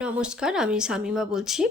নমস্কার, আমি শামিমা বলছি।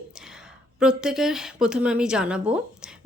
প্রত্যেকের প্রথমে আমি জানাব,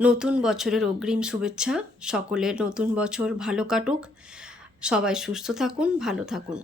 নতুন বছরের অগ্রিম শুভেচ্ছা। সকলের নতুন বছর ভালো কাটুক। সবাই সুস্থ থাকুন, ভালো থাকুন।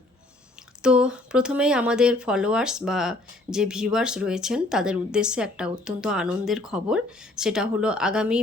তো প্রথমেই আমাদের ফলোয়ার্স বা যে ভিউয়ার্স রয়েছেন, তাদের উদ্দেশ্যে একটা অত্যন্ত আনন্দের খবর। সেটা হলো, আগামী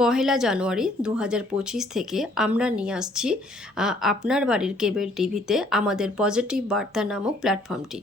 পহেলা জানুয়ারি দু হাজার পঁচিশ থেকে আমরা নিয়ে আসছি আপনার বাড়ির কেবল টিভিতে আমাদের পজিটিভ বার্তা নামক প্ল্যাটফর্মটি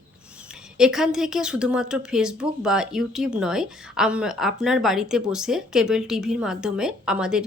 এখান থেকে শুধুমাত্র ফেসবুক বা ইউটিউব নয় আপনার বাড়িতে বসে কেবল টিভির মাধ্যমে আমাদের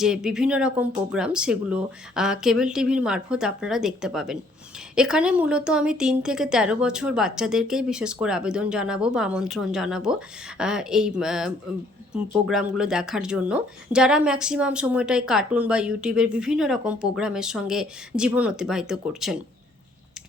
যে বিভিন্ন রকম প্রোগ্রাম সেগুলো কেবল টিভির মারফত আপনারা দেখতে পাবেন। এখানে মূলত আমি তিন থেকে তেরো বছর বাচ্চাদেরকেই বিশেষ করে আবেদন জানাব বা আমন্ত্রণ জানাব এই প্রোগ্রামগুলো দেখার জন্য। যারা ম্যাক্সিমাম সময়টায় কার্টুন বা ইউটিউবের বিভিন্ন রকম প্রোগ্রামের সঙ্গে জীবন অতিবাহিত করছেন।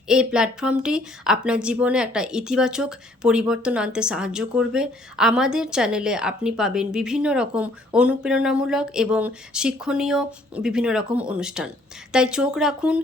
এই প্ল্যাটফর্মটি আপনার জীবনে একটা ইতিবাচক পরিবর্তন আনতে সাহায্য করবে। আমাদের চ্যানেলে আপনি পাবেন বিভিন্ন রকম অনুপ্রেরণামূলক এবং শিক্ষণীয় বিভিন্ন রকম অনুষ্ঠান। তাই চোখ রাখুন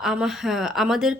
আমা- আমাদের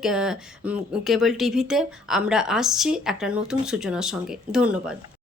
কেবল টিভিতে আমরা আসছি একটা নতুন সূচনার সঙ্গে। ধন্যবাদ।